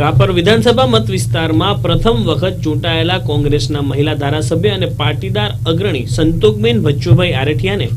રાપર વિધાનસભા મત વિસ્તારમાં પ્રથમ વખત ચૂંટાયેલા કોંગ્રેસના મહિલા ધારાસભ્ય અને પાટીદાર અગ્રણી સંતોકબેન ભચ્ચુભાઈ આરેઠિયાને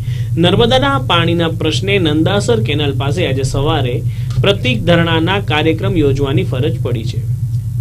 નર્મદાના પાણીના પ્રશ્ને નંદાસર કેનાલ પાસે આજે સવારે પ્રતિક ધરણાના કાર્યક્રમ યોજવાની ફરજ પડી છે.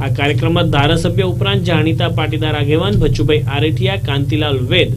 આ કાર્યક્રમમાં ધારાસભ્ય ઉપરાંત જાણીતા પાટીદાર આગેવાન ભચ્ચુભાઈ આરેઠિયા, કાંતિલાલ વેદ,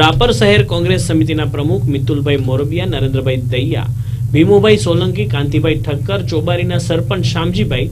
રાપર શહેર કોંગ્રેસ સમિતિના પ્રમુખ મિતુલભાઈ મોરબિયા, નરેન્દ્રભાઈ દૈયા, ભીમુભાઈ સોલંકી, કાંતિભાઈ ઠક્કર, ચોબારીના સરપંચ શામજીભાઈ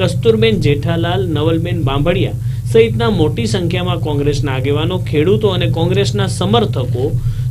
કસ્તુરબેન જેઠાલાલ, નવલબેન બાંભડિયા સહિતના મોટી સંખ્યામાં કોંગ્રેસના આગેવાનો, ખેડૂતો અને કોંગ્રેસના સમર્થકો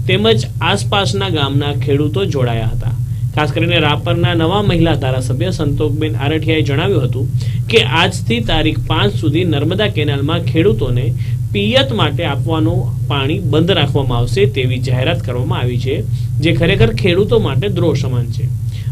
તેમજ આસપાસના ગામના ખેડૂતો જોડાયા હતા. ખાસ કરીને રાપરના નવા મહિલા ધારાસભ્ય સંતોકબેન આરઠિયાએ જણાવ્યું હતું કે, આજથી તારીખ પાંચ સુધી નર્મદા કેનાલમાં ખેડૂતોને પિયત માટે આપવાનું પાણી બંધ રાખવામાં આવશે તેવી જાહેરાત કરવામાં આવી છે, જે ખરેખર ખેડૂતો માટે દ્રોહ સમાન છે.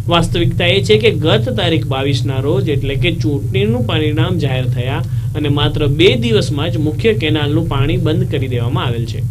વાસ્તવિકતા એ છે કે ગત તારીખ બાવીસના રોજ એટલે કે ચૂંટણીનું પરિણામ જાહેર થયા અને માત્ર બે દિવસમાં જ મુખ્ય કેનાલનું પાણી બંધ કરી દેવામાં આવેલ છે.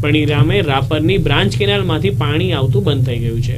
પરિણામે રાપરની બ્રાન્ચ કેનાલમાંથી પાણી આવતું બંધ થઈ ગયું છે.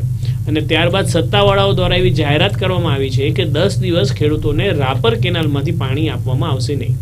અને ત્યારબાદ સત્તાવાળાઓ દ્વારા એવી જાહેરાત કરવામાં આવી છે કે દસ દિવસ ખેડૂતોને રાપર કેનાલમાંથી પાણી આપવામાં આવશે નહીં.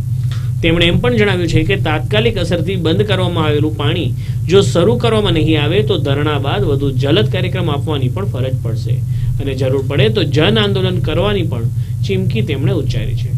તેમણે એમ પણ જણાવ્યું છે કે તાત્કાલિક અસરથી બંધ કરવામાં આવેલું પાણી જો શરૂ કરવામાં નહીં આવે તો ધરણા બાદ વધુ જલદ કાર્યક્રમ આપવાની પણ ફરજ પડશે. અને જરૂર પડે તો જન આંદોલન કરવાની પણ ચીમકી તેમણે ઉચ્ચારી છે.